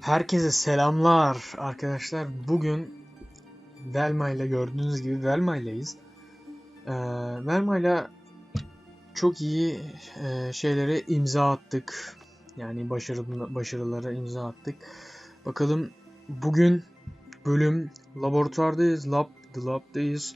Herkese selamlar arkadaşlar. Bugün Velma ile gördüğünüz gibi Velma ileyiz. Ee, Velma ile çok iyi e, şeylere imza attık. Yani başarılı, başarılara imza attık. Bakalım bugün bölüm laboratuvardayız. Lab, the lab'dayız.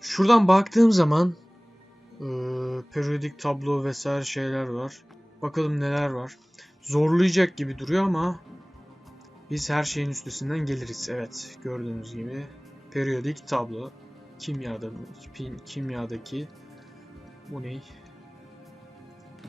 Şuradan baktığım zaman e, periyodik tablo vesaire şeyler var. Bakalım neler var zorlayacak gibi duruyor ama biz her şeyin üstesinden geliriz. Evet gördüğünüz gibi periyodik tablo kimyada kim- kimyadaki bu ne?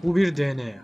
Bu bir DNA.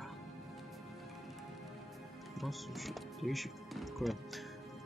Nasıl bir şey? Değişik. Koyalım.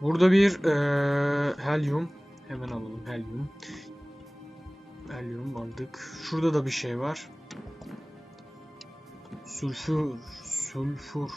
Burada bir eee, helyum. Hemen alalım helyum. Helyum aldık. Şurada da bir şey var. Sülfür. Sülfür.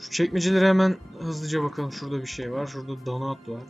Şu çekmecelere hemen hızlıca bakalım. Şurada bir şey var. Şurada donat var.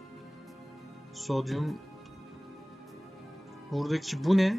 Sodyum. Buradaki bu ne?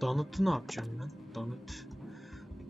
Donut'u ne yapacağım ben? Donut.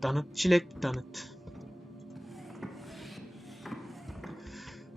Donut çilek donut.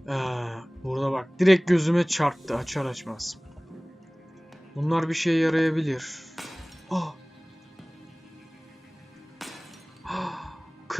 Ee, burada bak. Direkt gözüme çarptı. Açar açmaz. Bunlar bir şey yarayabilir.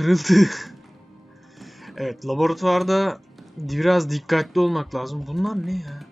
Kırıldı. evet laboratuvarda biraz dikkatli olmak lazım. Bunlar ne ya?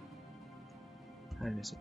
Her neyse.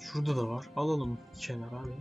Şurada da var. Alalım kenara abi.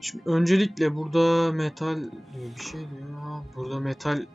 Şimdi öncelikle burada metal diyor bir şey diyor. Ha, burada metal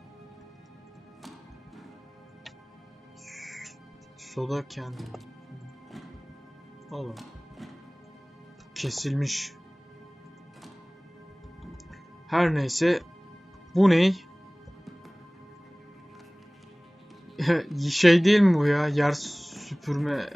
soda kendi. Allah. Kesilmiş. Her neyse bu ne? şey değil mi bu ya? Yer süpürme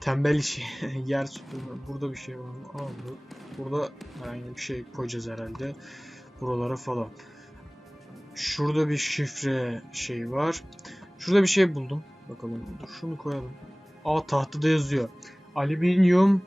tembel işi. Yer süpürme. Burada bir şey var mı? Aa, bu- burada herhangi bir şey koyacağız herhalde. Buralara falan. Şurada bir şifre şey var. Şurada bir şey buldum. Bakalım. Dur, şunu koyalım. Aa tahtada yazıyor. Alüminyum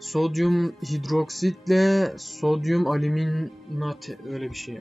sodyum hidroksitle sodyum alüminat öyle bir şey.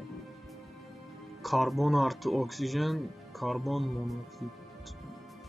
Karbon artı oksijen karbon monoksit.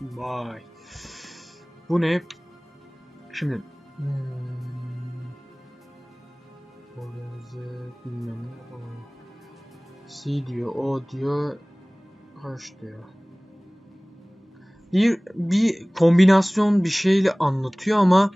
Vay. Bu ne? Şimdi hmm. Organize. C diyor, O diyor, H diyor. Bir bir kombinasyon bir şeyle anlatıyor ama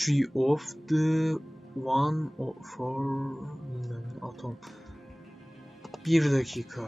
Tree of the one for atom. Bir dakika.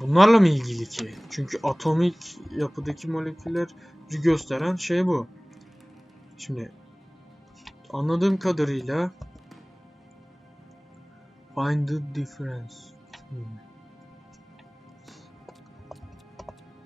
Bunlarla mı ilgili ki? Çünkü atomik yapıdaki molekülleri gösteren şey bu. Şimdi anladığım kadarıyla find the difference. Hmm.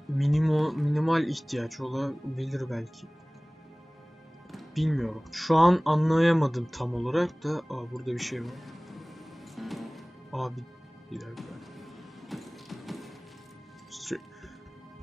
Minimo, minimal ihtiyaç olabilir belki. Bilmiyorum. Şu an anlayamadım tam olarak da. Aa burada bir şey var. Abi bir dakika.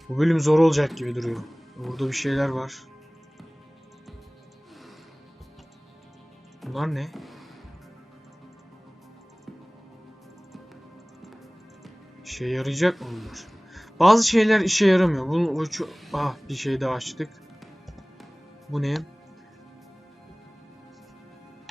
Bu bölüm zor olacak gibi duruyor. Burada bir şeyler var. Bunlar ne? İşe yarayacak mı bunlar? Bazı şeyler işe yaramıyor. Bunu o ah bir şey daha açtık. Bu ne?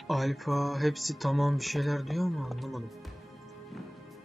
Alfa hepsi tamam bir şeyler diyor ama anlamadım.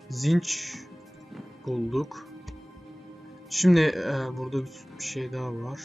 Zinç bulduk. Şimdi e, burada bir, bir şey daha var.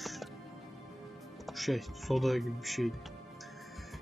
Şey soda gibi bir şey.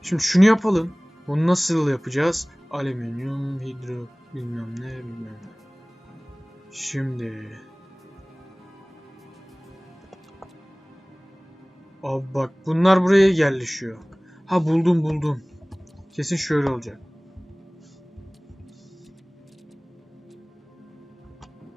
Şimdi şunu yapalım. Bunu nasıl yapacağız? Alüminyum, hidro bilmem ne bilmem ne. Şimdi Abi bak bunlar buraya yerleşiyor. Ha buldum buldum. Kesin şöyle olacak.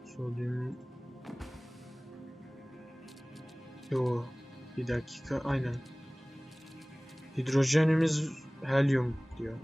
Sodyum. Yo. Bir dakika. Aynen. Hidrojenimiz helyum diyor.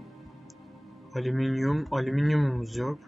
Alüminyum. Alüminyumumuz yok.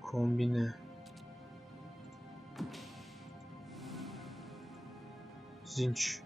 Kombine. Zinç.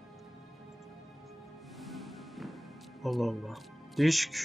Allah Allah. Değişik.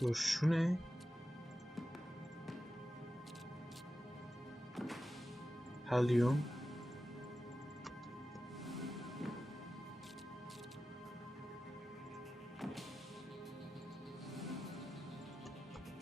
Dur şu ne? Helium.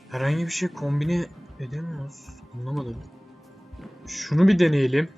Herhangi bir şey kombine edemiyoruz. Anlamadım. Şunu bir deneyelim.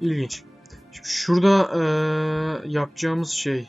İlginç. Şurada eee, yapacağımız şey.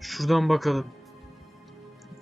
Şuradan bakalım.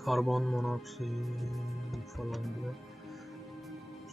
Karbon monoksit falan diyor.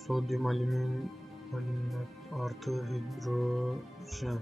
Sodyum alüminyum alüminyum artı hidrojen.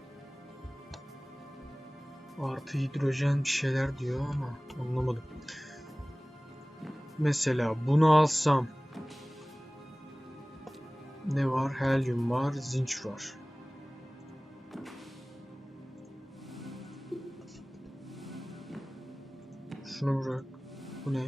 Artı hidrojen bir şeyler diyor ama anlamadım. Mesela bunu alsam ne var? Helyum var, zinç var. Şunu bırak. Bu ne?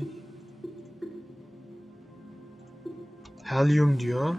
Helyum diyor.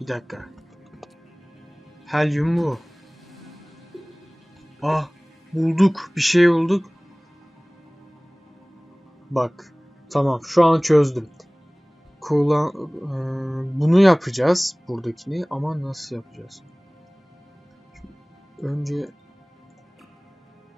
Bir dakika. Helyum bu. Ah, bulduk. Bir şey bulduk. Bak. Tamam, şu an çözdüm. Kullan eee, bunu yapacağız buradakini ama nasıl yapacağız? Şimdi önce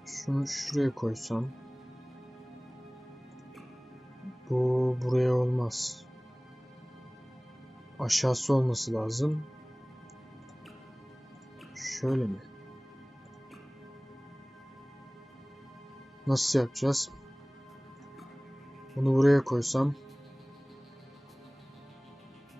şunu şuraya koysam bu buraya olmaz. Aşağısı olması lazım. Şöyle mi? Nasıl yapacağız? Bunu buraya koysam.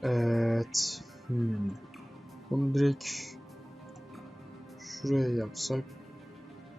Evet. Hmm. Bunu direkt şuraya yapsak.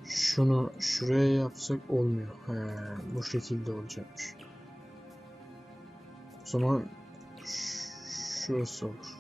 Şunu şuraya yapsak olmuyor. He, bu şekilde olacakmış. Zaman şurası olur.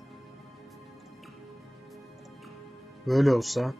Böyle olsa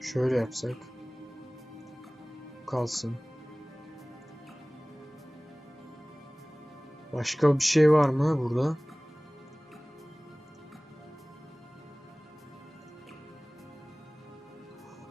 şöyle yapsak kalsın. Başka bir şey var mı burada?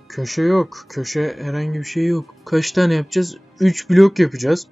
Köşe yok. Köşe herhangi bir şey yok. Kaç tane yapacağız? 3 blok yapacağız.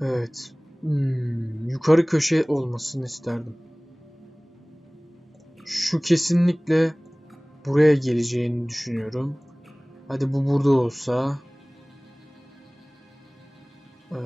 Evet. Hmm, yukarı köşe olmasını isterdim. Şu kesinlikle buraya geleceğini düşünüyorum. Hadi bu burada olsa. Ee,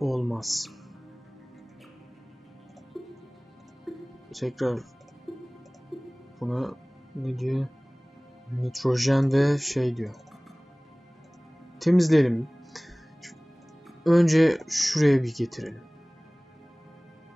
olmaz. Tekrar buna ne diyor? Nitrojen ve şey diyor. Temizleyelim. Önce şuraya bir getirelim.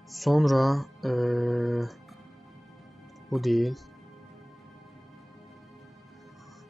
Sonra eee, bu değil.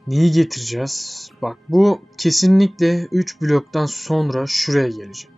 Neyi getireceğiz? Bak bu kesinlikle 3 bloktan sonra şuraya gelecek.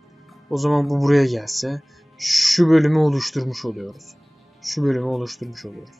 O zaman bu buraya gelse şu bölümü oluşturmuş oluyoruz. Şu bölümü oluşturmuş oluyoruz.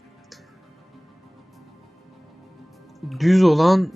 Düz olan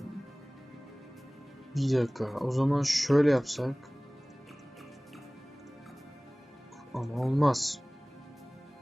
bir dakika. O zaman şöyle yapsak. Ama olmaz.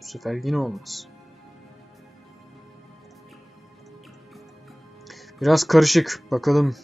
Bu sefer yine olmaz. Biraz karışık. Bakalım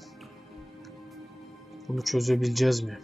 bunu çözebileceğiz mi?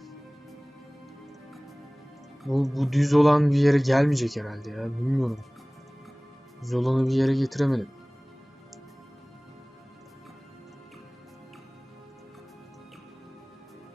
Bu, bu düz olan bir yere gelmeyecek herhalde ya. Bilmiyorum. Düz olanı bir yere getiremedim.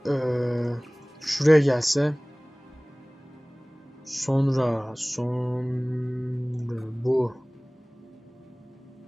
Ee, şuraya gelse sonra sonra bu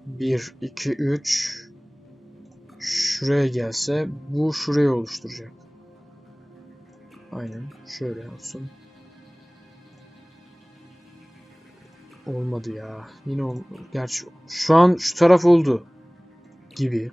1 2 3 şuraya gelse bu şurayı oluşturacak. Aynen şöyle olsun. Olmadı ya. Yine ol Gerçi şu an şu taraf oldu gibi.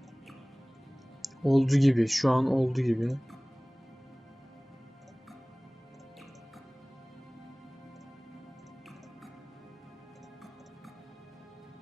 Oldu gibi. Şu an oldu gibi.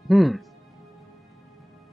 Hmm.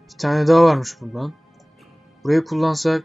Bir tane daha varmış bundan. Burayı kullansak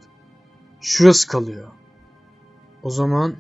şurası kalıyor. O zaman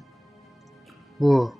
bu.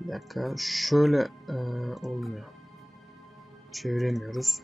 Bir dakika şöyle e, olmuyor. Çeviremiyoruz.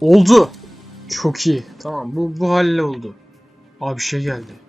Oldu. Çok iyi. Tamam bu bu halle oldu. Abi bir şey geldi.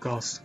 Gaz.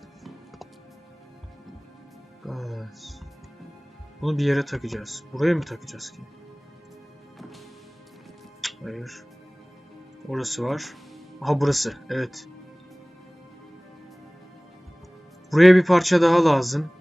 Gaz. Bunu bir yere takacağız. Buraya mı takacağız ki? Hayır. Orası var. Aha burası. Evet. Buraya bir parça daha lazım.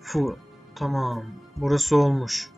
Fu. Tamam. Burası olmuş.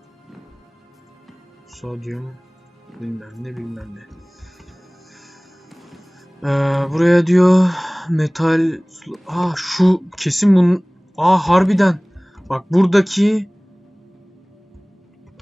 Sodyum. Bilmem ne bilmem ne. Ee, buraya diyor metal. Ah şu kesin bunun. Aa harbiden. Bak buradaki.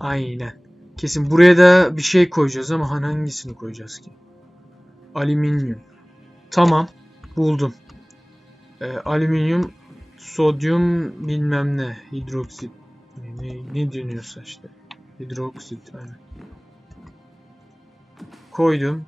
Aynen. Kesin buraya da bir şey koyacağız ama hani hangisini koyacağız ki? Alüminyum. Tamam. Buldum. Ee, alüminyum, sodyum bilmem ne. Hidroksit. Ne, ne deniyorsa işte. Hidroksit. Aynen. Koydum.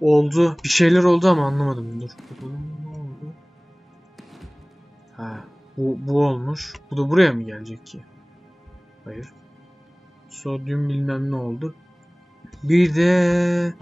Oldu. Bir şeyler oldu ama anlamadım. Dur. Ne oldu? Ha. Bu, bu olmuş. Bu da buraya mı gelecek ki? Hayır. Sodyum bilmem ne oldu. Bir de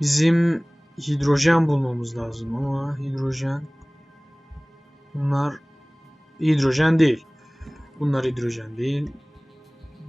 bizim hidrojen bulmamız lazım ama hidrojen bunlar hidrojen değil. Bunlar hidrojen değil.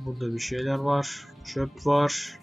Burada bir şeyler var. Çöp var.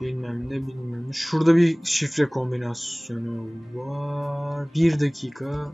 Bilmem ne bilmem ne. Şurada bir şifre kombinasyonu var. Bir dakika.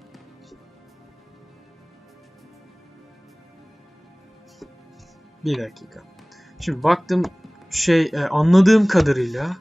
Bir dakika. Şimdi baktım şey e, anladığım kadarıyla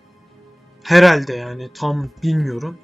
herhalde yani tam bilmiyorum.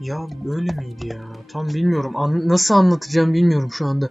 Ya böyle miydi ya? Tam bilmiyorum. An- nasıl anlatacağım bilmiyorum şu anda.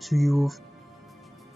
Two of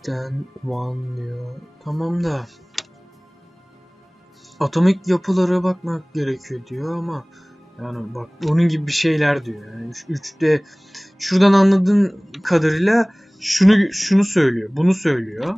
ten one diyor. Tamam da atomik yapılara bakmak gerekiyor diyor ama yani bak onun gibi bir şeyler diyor. Yani 3'te şuradan anladığım kadarıyla şunu şunu söylüyor. Bunu söylüyor.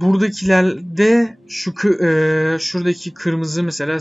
Buradakilerde şu e, şuradaki kırmızı mesela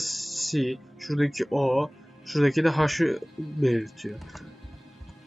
C, şuradaki O, şuradaki de H'ı belirtiyor.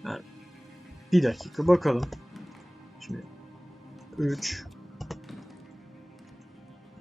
Yani bir dakika bakalım. Şimdi 3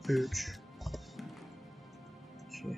3 2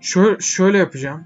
Şöyle şöyle yapacağım.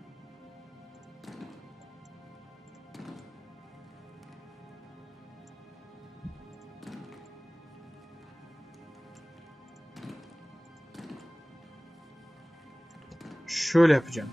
Şöyle yapacağım.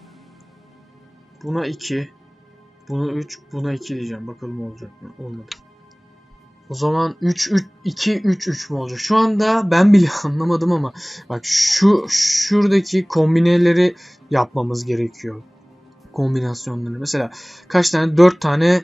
Buna 2, bunu 3, buna 2 diyeceğim. Bakalım olacak mı? Olmadı. O zaman 3 3 2 3 3 mü olacak? Şu anda ben bile anlamadım ama bak şu şuradaki kombineleri yapmamız gerekiyor. Kombinasyonları. Mesela kaç tane? 4 tane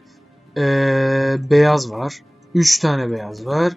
eee, beyaz var. 3 tane beyaz var.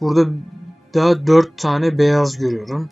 Burada da 4 tane beyaz görüyorum.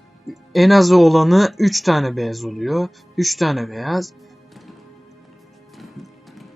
En azı olanı 3 tane beyaz oluyor. 3 tane beyaz.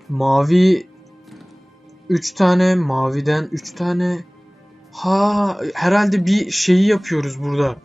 Mavi 3 tane, maviden 3 tane. Ha, herhalde bir şeyi yapıyoruz burada.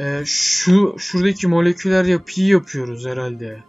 Ee, şu şuradaki moleküler yapıyı yapıyoruz herhalde.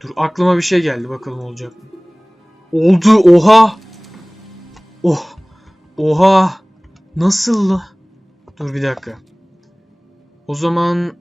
Dur aklıma bir şey geldi bakalım olacak mı? Oldu oha. Oh. Oha. Nasıl? Dur bir dakika. O zaman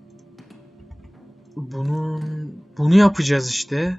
bunun bunu yapacağız işte.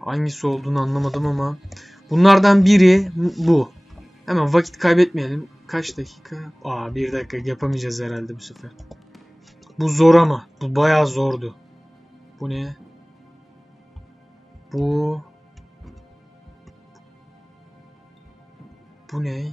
Hangisi olduğunu anlamadım ama bunlardan biri bu. Hemen vakit kaybetmeyelim. Kaç dakika? Aa bir dakika yapamayacağız herhalde bu sefer. Bu zor ama. Bu bayağı zordu. Bu ne? Bu Bu ne?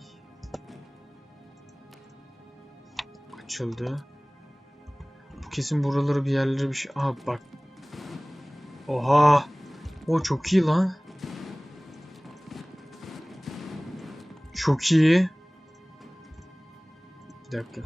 Açıldı. Kesin buraları bir yerlere bir şey... Aha bak. Oha. O çok iyi lan. Çok iyi. Bir dakika.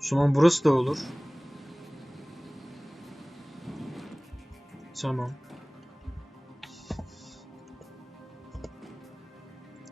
Suman burası da olur. Tamam.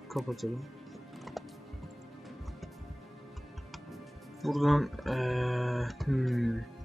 Kapatalım. Buradan ee, hmm.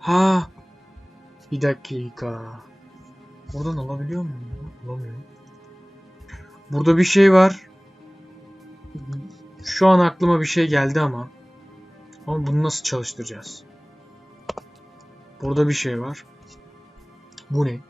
Ha bir dakika. Buradan alabiliyor muyum? Alamıyorum. Burada bir şey var. Şu an aklıma bir şey geldi ama. Ama bunu nasıl çalıştıracağız? Burada bir şey var. Bu ne?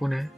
Bu ne?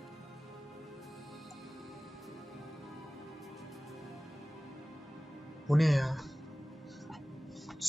Bu ne ya?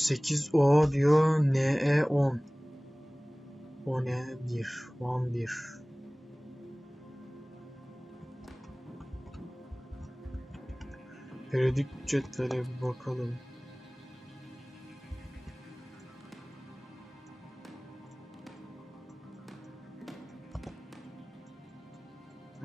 8O diyor NE 10. O ne? 1. 1 1. Periyodik cetvele bakalım.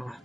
Ah.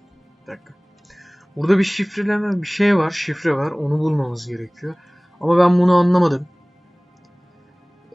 Burada bir şifreleme bir şey var. Şifre var. Onu bulmamız gerekiyor. Ama ben bunu anlamadım.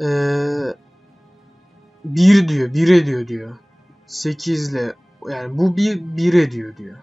Ee, 1 diyor. 1 ediyor diyor. 8 ile yani bu 1 1 ediyor diyor.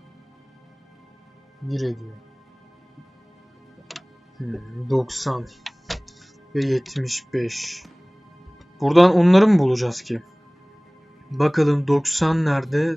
1 ediyor. Hmm, 90 ve 75. Buradan onları mı bulacağız ki? Bakalım 90 nerede?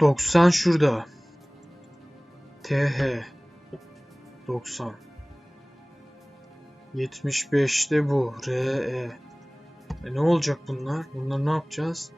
Doksan şurada. TH 90 75'te bu. RE e ne olacak bunlar? Bunları ne yapacağız?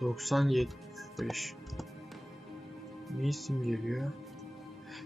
90 75 Ne isim geliyor?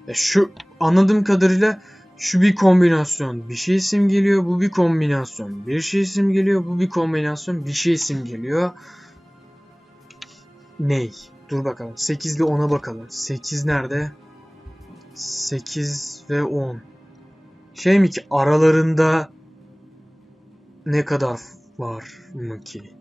Ya şu anladığım kadarıyla şu bir kombinasyon bir şey isim geliyor. Bu bir kombinasyon bir şey isim geliyor. Bu bir kombinasyon bir şey isim geliyor. Ney? Dur bakalım. 8 ile 10'a bakalım. 8 nerede? 8 ve 10. Şey mi ki aralarında ne kadar var mı ki?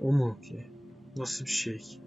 O mu ki? Nasıl bir şey?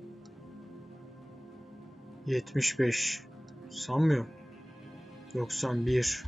75. Sanmıyorum. 91.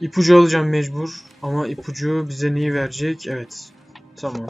İpucu alacağım mecbur. Ama ipucu bize neyi verecek? Evet. Tamam.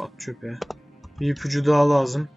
At çöpe. Bir ipucu daha lazım.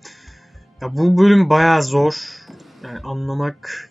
Ya bu bölüm bayağı zor. Yani anlamak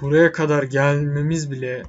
buraya kadar gelmemiz bile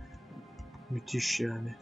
müthiş yani.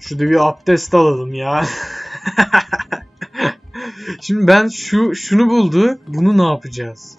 Şurada bir abdest alalım ya. Şimdi ben şu şunu buldu. Bunu ne yapacağız?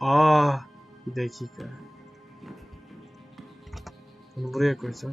Aa, bir dakika. Bunu buraya koysam.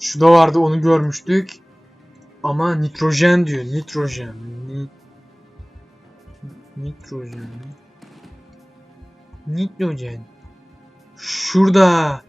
Şu da vardı onu görmüştük. Ama nitrojen diyor. Nitrojen. Ni nitrojen. Nitrojen. Şurada.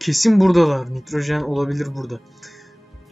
Kesin buradalar. Nitrojen olabilir burada.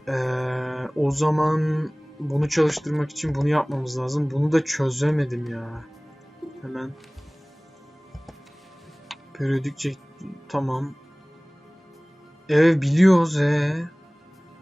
Ee, o zaman bunu çalıştırmak için bunu yapmamız lazım. Bunu da çözemedim ya. Hemen. Periyodik çek... Tamam. Evet biliyoruz ee.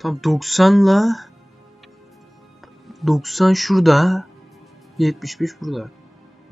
Tam 90 la 90 şurada. 75 burada.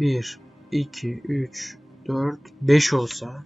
1 2 3 4 5 olsa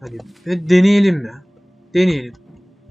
hadi ve deneyelim mi? Deneyelim.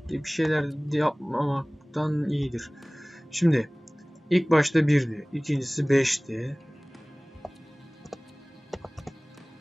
Bir şeyler yapmamaktan iyidir. Şimdi ilk başta 1'di. ikincisi 5'ti.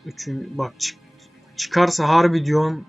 Üçün bak çık, çıkarsa harbi diyorum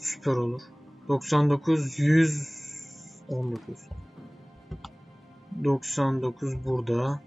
süper olur. 99 100 19 99 burada.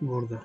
Burada.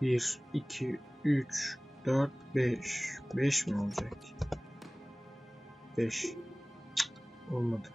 1 2 3 4 5 5 mi olacak? 5 olmadı.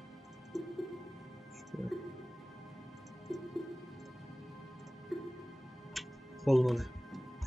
Olmadı.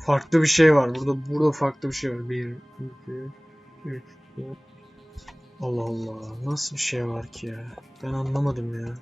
Farklı bir şey var. Burada burada farklı bir şey var. 1 2 3 4 Allah Allah. Nasıl bir şey var ki ya? Ben anlamadım ya.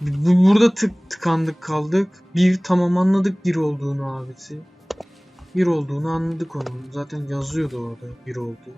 Bu, burada tık tıkandık kaldık. Bir tamam anladık bir olduğunu abisi. Bir olduğunu anladık onun. Zaten yazıyordu orada bir oldu.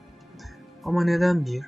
Ama neden bir?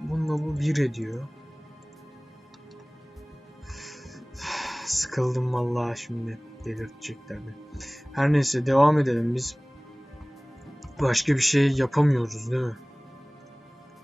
Bununla bu bir ediyor. sıkıldım vallahi şimdi delirtecekler beni. Her neyse devam edelim biz. Başka bir şey yapamıyoruz değil mi?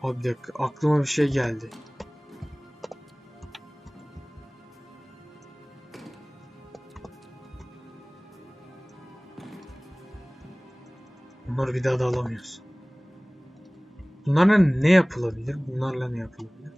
Abi bir aklıma bir şey geldi. Bunları bir daha da alamıyoruz. Bunlarla ne yapılabilir? Bunlarla ne yapılabilir?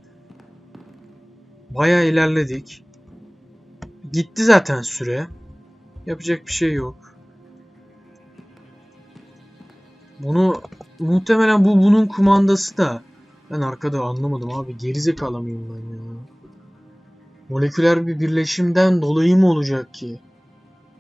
Bayağı ilerledik. Gitti zaten süre. Yapacak bir şey yok. Bunu muhtemelen bu bunun kumandası da. Ben arkada anlamadım abi. Gerizekalı mıyım ben ya? Moleküler bir birleşimden dolayı mı olacak ki?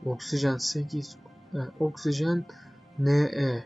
Oksijen 8. e, oksijen Ne.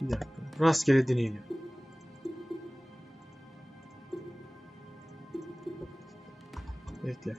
Bir dakika. Rastgele deneyelim. Bekle.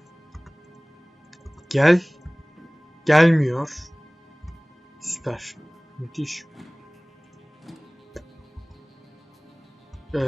Gel. Gelmiyor. Süper. Müthiş. Ee,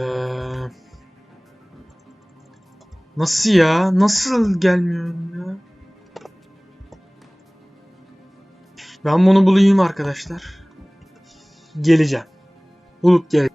nasıl ya? Nasıl gelmiyor ya? Ben bunu bulayım arkadaşlar. Geleceğim. Bulup gel.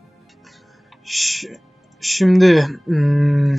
Ş- şimdi hmm,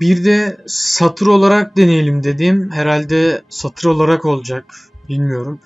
bir de satır olarak deneyelim dedim. Herhalde satır olarak olacak. Bilmiyorum.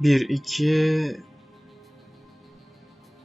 1 2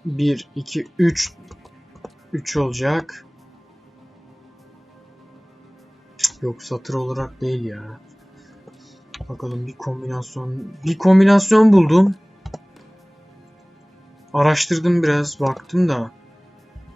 1 2 3 3 olacak. Yok satır olarak değil ya. Bakalım bir kombinasyon bir kombinasyon buldum. Araştırdım biraz baktım da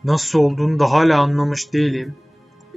nasıl olduğunu da hala anlamış değilim.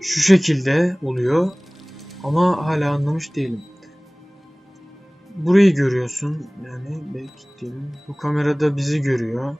Şu şekilde oluyor ama hala anlamış değilim. Burayı görüyorsun yani bekleyelim. Bu kamerada bizi görüyor.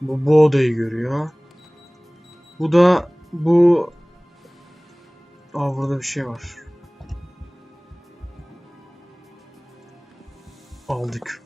Bu bu odayı görüyor. Bu da bu Aa burada bir şey var. Aldık.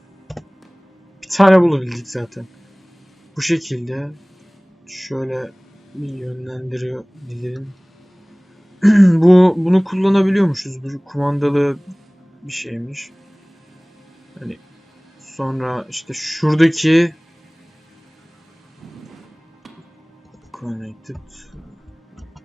Bir tane bulabildik zaten. Bu şekilde şöyle bir yönlendiriyor dilerim. bu bunu kullanabiliyormuşuz. Bu kumandalı bir şeymiş. Hani sonra işte şuradaki connected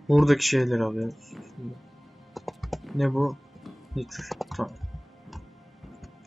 buradaki şeyleri alıyoruz. Ne bu? Nitro. Tamam.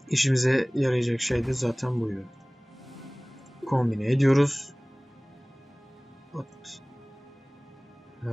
İşimize yarayacak şey de zaten buydu. Kombine ediyoruz. Ee,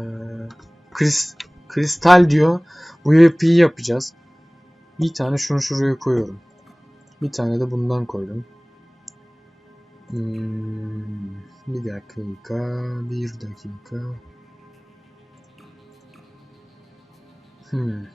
kris, kristal diyor. Bu yapıyı yapacağız. Bir tane şunu şuraya koyuyorum. Bir tane de bundan koydum. Hmm, bir dakika, bir dakika. Hmm,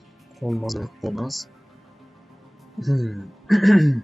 olmaz, olmaz. Hmm.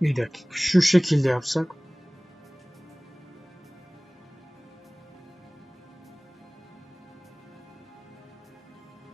bir dakika, şu şekilde yapsak.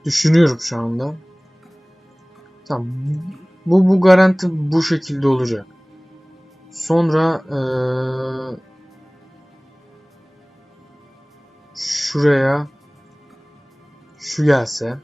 Düşünüyorum şu anda. Tamam. Bu bu garanti bu şekilde olacak. Sonra eee, şuraya şu gelse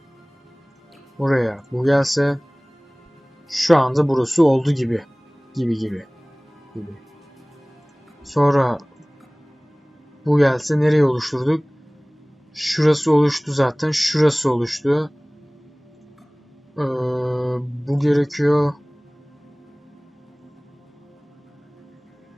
buraya bu gelse şu anda burası oldu gibi gibi gibi gibi. Sonra bu gelse nereye oluşturduk? Şurası oluştu zaten. Şurası oluştu. Ee, bu gerekiyor.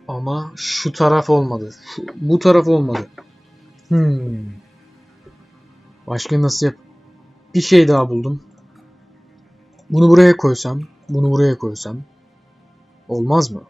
Ama şu taraf olmadı. Şu- bu taraf olmadı. Hmm. Başka nasıl yap? Bir şey daha buldum. Bunu buraya koysam, bunu buraya koysam olmaz mı?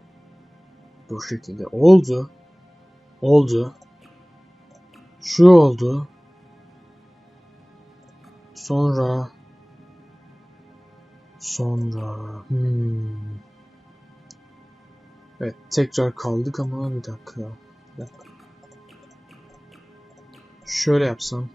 Bu şekilde oldu. Oldu. Şu oldu. Sonra sonra hmm. Evet tekrar kaldık ama bir dakika. Bir dakika. Şöyle yapsam.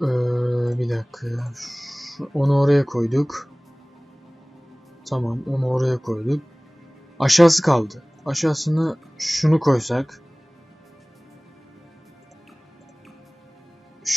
Ee, bir dakika. Onu oraya koyduk. Tamam onu oraya koyduk. Aşağısı kaldı. Aşağısını şunu koysak.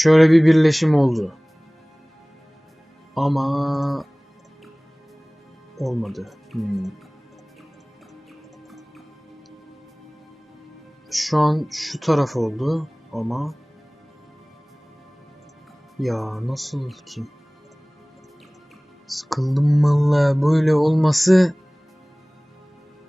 Şöyle bir birleşim oldu. Ama olmadı. Hmm. Şu an şu taraf oldu ama ya nasıl ki? Sıkıldım valla böyle olması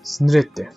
sinir etti.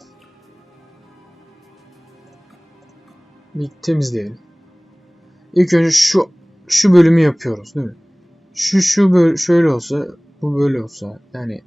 Bir temizleyelim. İlk önce şu şu bölümü yapıyoruz değil mi? Şu şu böyle şöyle olsa bu böyle olsa yani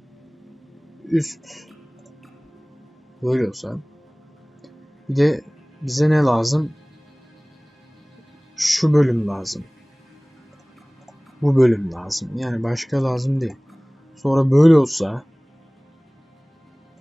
üst böyle olsa bir de bize ne lazım? Şu bölüm lazım. Bu bölüm lazım. Yani başka lazım değil. Sonra böyle olsa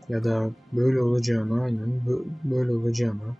ya da böyle olacağına aynen bö- böyle olacağına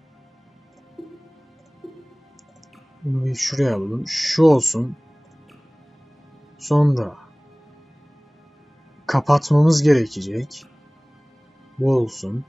bunu bir şuraya alalım. Şu olsun. Sonra kapatmamız gerekecek. Bu olsun.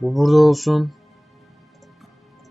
Bu burada olsun.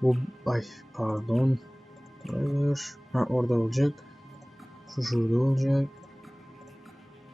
Bu ay pardon. Hayır. Ha orada olacak. Şu şurada olacak.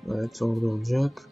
Evet orada olacak.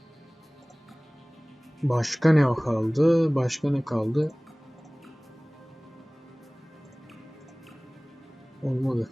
Başka ne kaldı? Başka ne kaldı? Olmadı.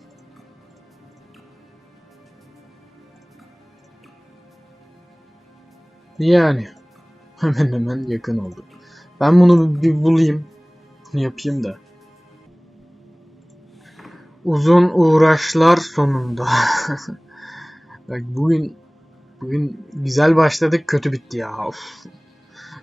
Yani hemen hemen yakın oldu. Ben bunu bir bulayım. Bunu yapayım da. Uzun uğraşlar sonunda. Bak bugün bugün güzel başladık kötü bitti ya. Of.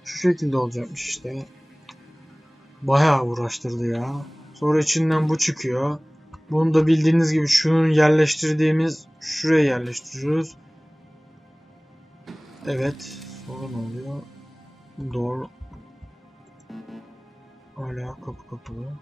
Şu şekilde olacakmış işte. Bayağı uğraştırdı ya. Sonra içinden bu çıkıyor. Bunu da bildiğiniz gibi şunun yerleştirdiğimiz şuraya yerleştiriyoruz. Evet. Sonra ne oluyor? Door. Hala kapı kapalı.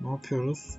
Ne yapıyoruz?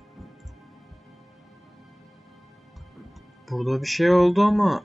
Burada bir şey oldu ama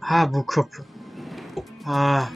Ha bu kapı. Ha.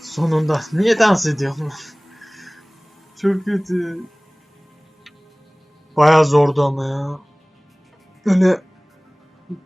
Sonunda. Niye dans ediyorum? Çok kötü. Baya zordu ama ya. Böyle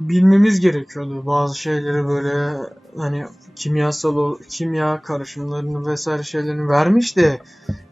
bilmemiz gerekiyordu bazı şeyleri böyle hani kimyasal kimya karışımlarını vesaire şeylerini vermiş de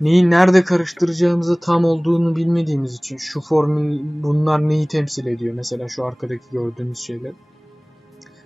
neyi nerede karıştıracağımızı tam olduğunu bilmediğimiz için şu formül bunlar neyi temsil ediyor mesela şu arkadaki gördüğünüz şeyler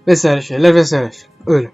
vesaire şeyler vesaire şeyler. öyle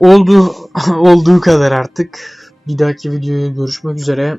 oldu olduğu kadar artık bir dahaki videoya görüşmek üzere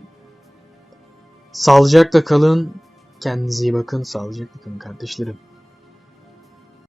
sağlıcakla kalın. Kendinize iyi bakın. Sağlıcakla kalın kardeşlerim